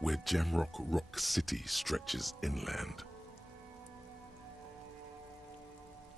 where Jamrock Rock City stretches inland.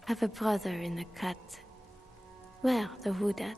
I Have a brother in the cut. Where the Hudat?